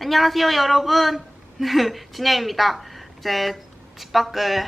안녕하세요 여러분. 진영입니다. 이제 집 밖을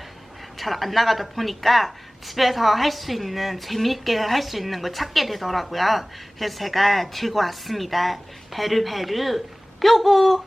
잘 안 나가다 보니까 집에서 할 수 있는 재밌게 할 수 있는 걸 찾게 되더라고요. 그래서 제가 들고 왔습니다. 베르베르 요거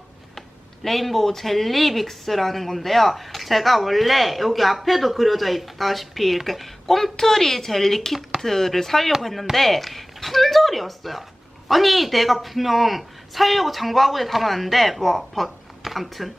레인보우 젤리 빅스라는 건데요. 제가 원래 여기 앞에도 그려져 있다시피 이렇게 꼼투리 젤리 키트를 사려고 했는데 품절이었어요 아니 내가 분명 살려고 장바구니에 담아놨는데 뭐 벗. 암튼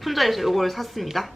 품절에서 이걸 샀습니다.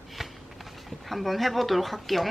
한번 해보도록 할게요.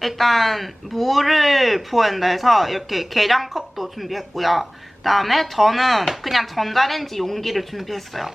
일단 물을 부어야 된다 해서 이렇게 계량컵도 준비했고요. 그다음에 저는 그냥 전자레인지 용기를 준비했어요.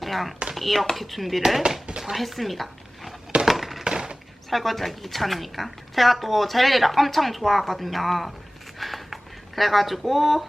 그냥 이렇게 준비를 다 했습니다. 설거지하기 귀찮으니까. 제가 또 젤리를 엄청 좋아하거든요. 그래가지고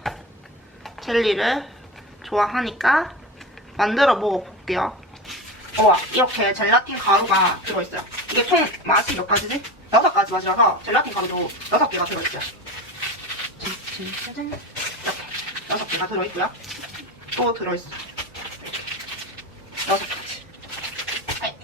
젤리를 좋아하니까 만들어 먹어볼게요. 우와, 이렇게 젤라틴 가루가 들어있어요. 이게 총 맛이 몇 가지지? 여섯 가지 맛이라서 젤라틴 가루도 여섯 개가 들어있어요. 짜잔. 이렇게 여섯 개가 들어있고요. 또 들어있어. 여섯 가지. 아이,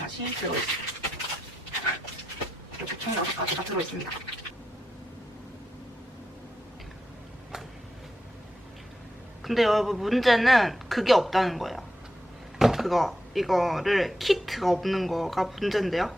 맛이 들어있어요. 이렇게 총 여섯 가지가 들어있습니다. 근데 여러분 문제는 그게 없다는 거예요. 그거 이거를 키트가 없는 거가 문제인데요.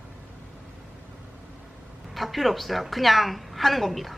다 필요 없어요. 그냥 하는 겁니다.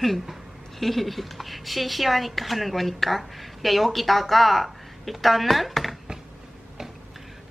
시시하니까 하는 거니까. 그냥 여기다가 일단은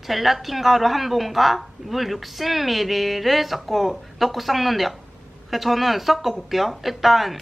젤라틴 가루 한 봉과 물 60ml를 섞어 넣고 섞는데요. 저는 섞어 볼게요. 일단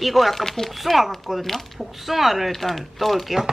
이거 약간 복숭아 같거든요? 복숭아를 일단 넣을게요.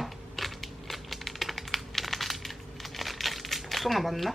복숭아 맞나?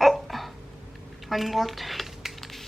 어? 아닌 것 같아.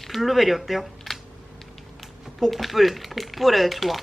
블루베리 어때요? 복불. 복불의 조합.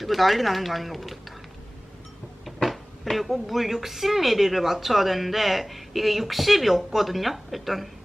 이거 난리 나는 거 아닌가 모르겠다. 그리고 물 60ml를 맞춰야 되는데 이게 60이 없거든요? 일단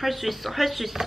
할 수 있어, 할 수 있어.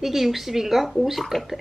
이게 60인가? 50 같아.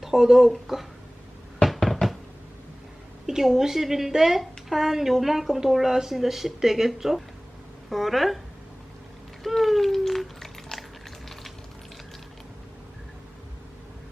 더 넣어볼까? 이게 50인데 한 요만큼 더 올라왔으니까 10 되겠죠? 이거를 음.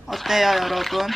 어때요, 여러분?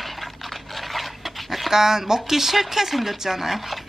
약간 먹기 싫게 생겼지 않아요?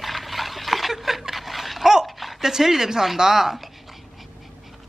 어! 내 젤리 냄새 난다.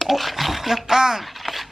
어, 약간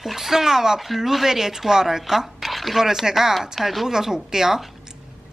복숭아와 블루베리의 조화랄까? 이거를 제가 잘 녹여서 올게요.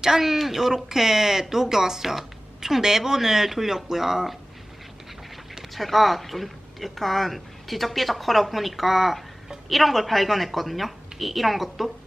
짠! 요렇게 녹여왔어요. 총 4번을 돌렸고요. 제가 좀 약간 뒤적뒤적거려 보니까 이런 걸 발견했거든요. 이, 이런 것도.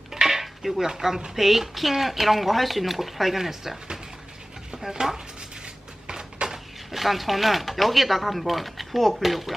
그리고 약간 베이킹 이런 거 할 수 있는 것도 발견했어요. 그래서 일단 저는 여기다가 한번 부어보려고요.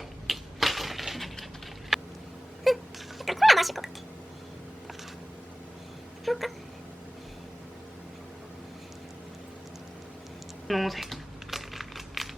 약간 콜라 마실 것 같아. 볼까?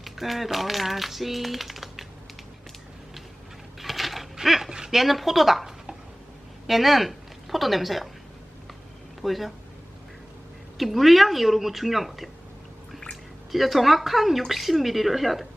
녹색을 넣어야지. 음! 얘는 포도다. 얘는 포도 냄새요. 보이세요? 이게 물량이 이런 거 중요한 것 같아요. 진짜 정확한 60ml를 해야 돼.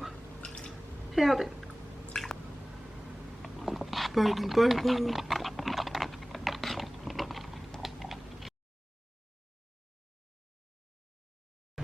해야 돼. 빨간 빨간.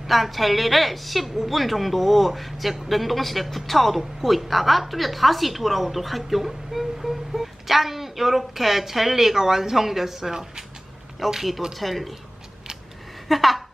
일단 젤리를 15분 정도 이제 냉동실에 굳혀 놓고 있다가 좀 이따 다시 돌아오도록 할게요. 짠! 이렇게 젤리가 완성됐어요. 여기도 젤리.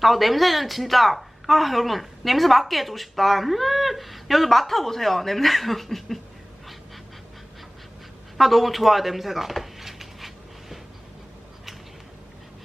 아 냄새는 진짜 아 여러분 냄새 맡게 해주고 싶다. 음, 여기 맡아보세요 냄새. 아 너무 좋아요 냄새가.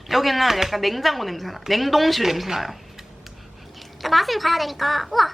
여기는 약간 냉장고 냄새나. 냉동실 냄새나요. 그러니까 맛을 봐야 되니까. 우와.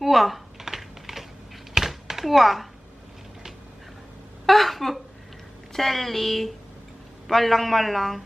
우와. 우와. 아, 뭐. 젤리 말랑말랑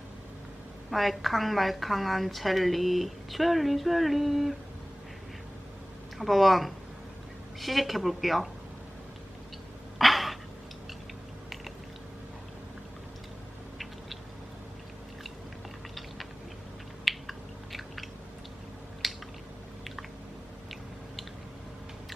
말캉말캉한 젤리 젤리 젤리 한번 시식해 볼게요.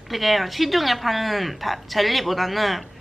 되게 시중에 파는 다- 젤리보다는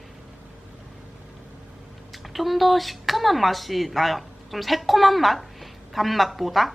좀 더 시큼한 맛이 나요. 좀 새콤한 맛? 단맛보다.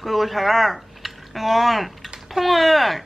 그리고 제가 이건 통을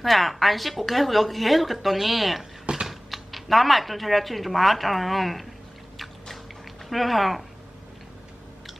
그냥 안 씻고 계속 여기 계속 했더니 남아있던 젤라틴이 좀 많았잖아요. 그래서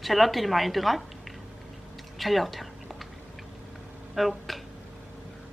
젤라틴이 많이 들어간 같아요. 이렇게.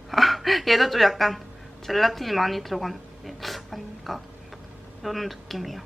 얘도 좀 약간 젤라틴이 많이 들어간 예, 아닌가 이런 느낌이에요.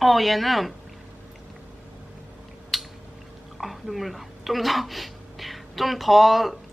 어 얘는 아 눈물 나. 좀 더 좀더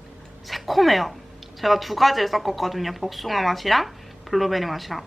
새콤해요. 제가 두 가지를 섞었거든요. 복숭아 맛이랑 블루베리 맛이랑.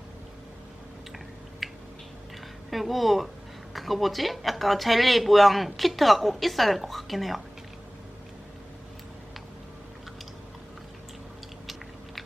그리고 그거 뭐지? 약간 젤리 모양 키트가 꼭 있어야 될 것 같긴 해요.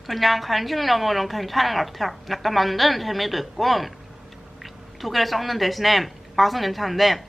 그냥 간식용으로는 괜찮은 것 같아요. 약간 만드는 재미도 있고 두 개를 섞는 대신에 맛은 괜찮은데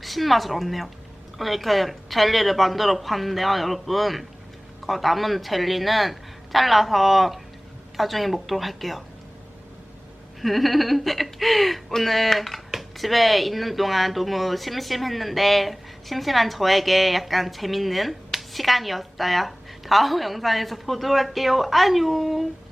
신맛을 얻네요. 이렇게 젤리를 만들어 봤는데요, 여러분. 그 남은 젤리는 잘라서 나중에 먹도록 할게요. 오늘 집에 있는 동안 너무 심심했는데 심심한 저에게 약간 재밌는 시간이었어요. 다음 영상에서 보도록 할게요. 안녕.